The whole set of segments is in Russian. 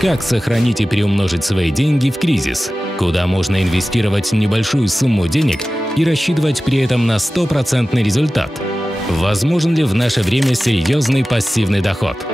Как сохранить и приумножить свои деньги в кризис? Куда можно инвестировать небольшую сумму денег и рассчитывать при этом на стопроцентный результат? Возможен ли в наше время серьезный пассивный доход?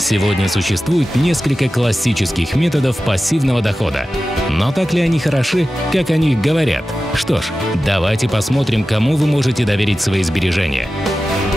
Сегодня существует несколько классических методов пассивного дохода. Но так ли они хороши, как о них говорят? Что ж, давайте посмотрим, кому вы можете доверить свои сбережения.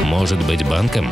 Может быть, банкам?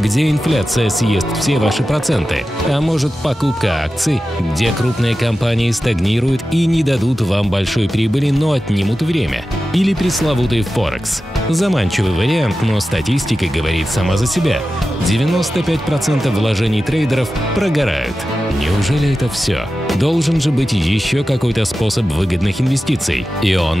Где инфляция съест все ваши проценты, а может покупка акций, где крупные компании стагнируют и не дадут вам большой прибыли, но отнимут время. Или пресловутый Форекс. Заманчивый вариант, но статистика говорит сама за себя. 95% вложений трейдеров прогорают. Неужели это все? Должен же быть еще какой-то способ выгодных инвестиций. И он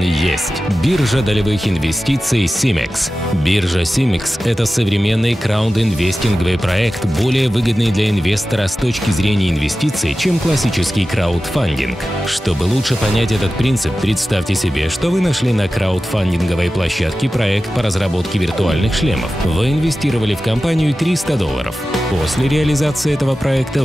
есть. Биржа долевых инвестиций CIMEX. Биржа CIMEX – это современный краунд-инвестинговый проект, более выгодный для инвестора с точки зрения инвестиций, чем классический краудфандинг. Чтобы лучше понять этот принцип, представьте себе, что вы нашли на краудфандинговой площадке проект по разработке виртуальных шлемов. Вы инвестировали в компанию 300 долларов. После реализации этого проекта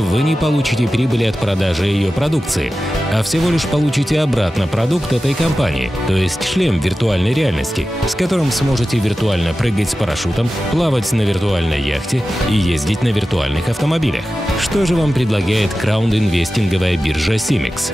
вы не получите прибыли от продажи ее продукции, а всего лишь получите обратно продукт этой компании, то есть шлем виртуальной реальности, с которым сможете виртуально прыгать с парашютом, плавать на виртуальной яхте и ездить на виртуальных автомобилях. Что же вам предлагает краунд-инвестинговая биржа Simix?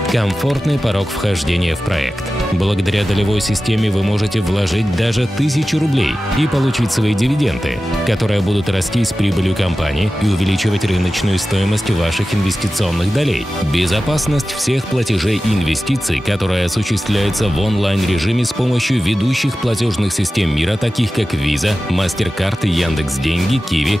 Комфортный порог вхождения в проект. Благодаря долевой системе вы можете вложить даже тысячу рублей и получить свои дивиденды, которые будут расти с прибылью компании и увеличивать рыночную стоимость ваших инвестиционных долей. Безопасность всех платежей и инвестиций, которая осуществляется в онлайн-режиме с помощью ведущих платежных систем мира, таких как Visa, MasterCard, Яндекс.Деньги, Kiwi,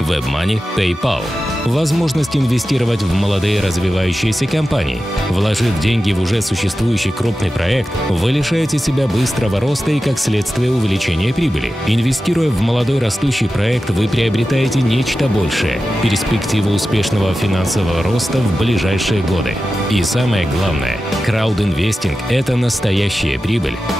WebMoney, PayPal возможность инвестировать в молодые развивающиеся компании. Вложив деньги в уже существующий крупный проект, вы лишаете себя быстрого роста и, как следствие, увеличения прибыли. Инвестируя в молодой растущий проект, вы приобретаете нечто большее – перспективу успешного финансового роста в ближайшие годы. И самое главное – краудинвестинг – это настоящая прибыль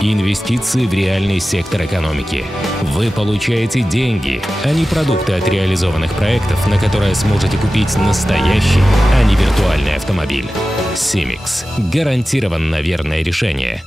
и инвестиции в реальный сектор экономики. Вы получаете деньги, а не продукты от реализованных проектов, на которые сможете можете купить настоящий, а не виртуальный автомобиль. Симикс. Гарантированно верное решение.